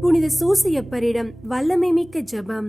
புனித சூசையப்பரிடம் வல்லமை மிக்க ஜெபம்.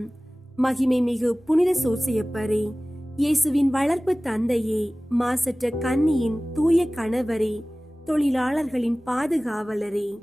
மகிமை மிகு புனித சூசையப்பரே இயேசுவின் வளர்ப்பு தந்தையே மாசற்ற கன்னியின் தூய கணவரே தொழிலாளர்களின் பாதுகாவலரே.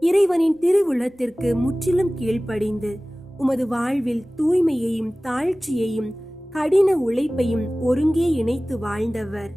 இறைவனின் திருவுளத்திற்கு முற்றிலும் கீழ்ப்படிந்து உமது வாழ்வில் தூய்மையையும் தாழ்ச்சியையும் கடின உழைப்பையும் ஒருங்கே இணைத்து வாழ்ந்தவர்.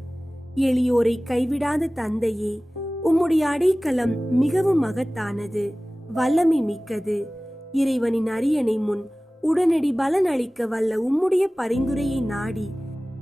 எளியோரை கைவிடாத தந்தையே உம்முடைய அடைக்கலம் மிகவும் மகத்தானது. வல்லமை மிக்கது. இறைவனின் அரியணை முன் உடனடி பலன் அளிக்க வல்ல உம்முடைய பரிந்துரையை நாடி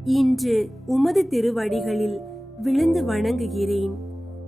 இன்று உமது திருவடிகளில் விழுந்து வணங்குகிறேன்.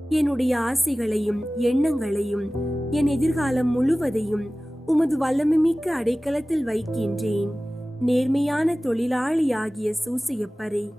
என்னுடைய ஆசைகளையும் எண்ணங்களையும் என் எதிர்காலம் முழுவதையும் உமது வல்லமைமிக்க அடைக்கலத்தில் வைக்கின்றேன். நேர்மையான தொழிலாளியாகிய சூசையப்பரை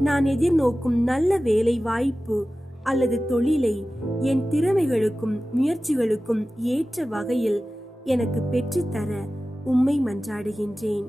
நான் எதிர்நோக்கும் நல்ல வேலை வாய்ப்பு அல்லது தொழிலை என் திறமைகளுக்கும் முயற்சிகளுக்கும் ஏற்ற வகையில் எனக்கு பெற்றுத்தர உம்மை மன்றாடுகின்றேன்.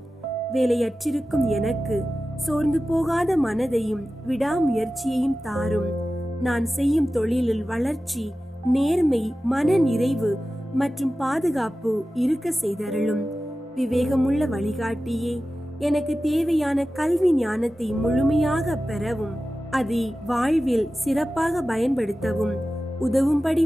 வேலையற்றிருக்கும் எனக்கு சோர்ந்து போகாத மனதையும் விடாமுயற்சியையும் தாரும். நான் செய்யும் தொழிலில் வளர்ச்சி நேர்மை மன நிறைவு மற்றும் பாதுகாப்பு இருக்க செய்தருளும். விவேகமுள்ள வழிகாட்டியே எனக்கு தேவையான கல்வி ஞானத்தை முழுமையாக பெறவும் அதை வாழ்வில் சிறப்பாக பயன்படுத்தவும் உதவும்படி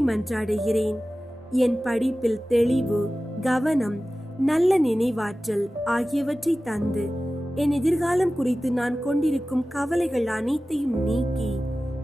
மன்றாடுகிறேன். என் படிப்பில் தெளிவு கவனம் நல்ல நினைவாற்றல் ஆகியவற்றை தந்து என் எதிர்காலம் குறித்து நான் கொண்டிருக்கும் கவலைகள் அனைத்தையும் நீக்கி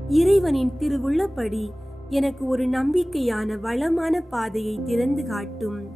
இறைவனின் திருவுள்ளப்படி எனக்கு ஒரு நம்பிக்கையான வளமான பாதையை திறந்து காட்டும்.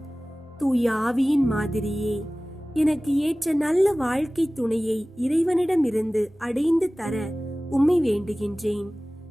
தூய ஆவியின் மாதிரியே எனக்கு ஏற்ற நல்ல வாழ்க்கை துணையை இறைவனிடமிருந்து அடைந்து தர உம்மை வேண்டுகின்றேன்.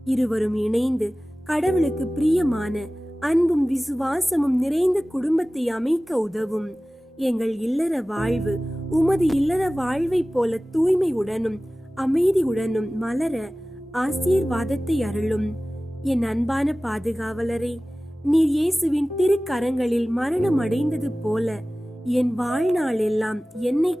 இருவரும் இணைந்து கடவுளுக்கு பிரியமான அன்பும் விசுவாசமும் நிறைந்த குடும்பத்தை அமைக்க உதவும். எங்கள் இல்லற வாழ்வு உமது இல்லற வாழ்வைப் போல தூய்மையுடனும் அமைதியுடனும் மலர ஆசீர்வாதத்தை அருளும். என் அன்பான பாதுகாவலரே நீர் இயேசுவின் திருக்கரங்களில் மரணம் அடைந்தது போல என் வாழ்நாள் எல்லாம் என்னை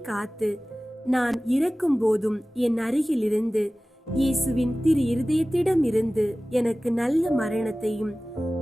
காத்து நான் இறக்கும் போதும் என் அருகில் இருந்து இயேசுவின் திரு இருதயத்திடம் இருந்து எனக்கு நல்ல மரணத்தையும்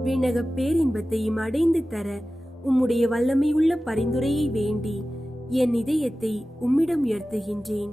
விண்ணக பேரின்பத்தையும் அடைந்து தர உம்முடைய வல்லமையுள்ள பரிந்துரையை வேண்டி என் இதயத்தை உம்மிடம் உயர்த்துகின்றேன்.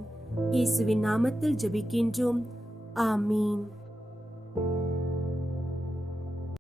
இயேசுவின் நாமத்தில் ஜெபிக்கின்றோம். ஆமீன்.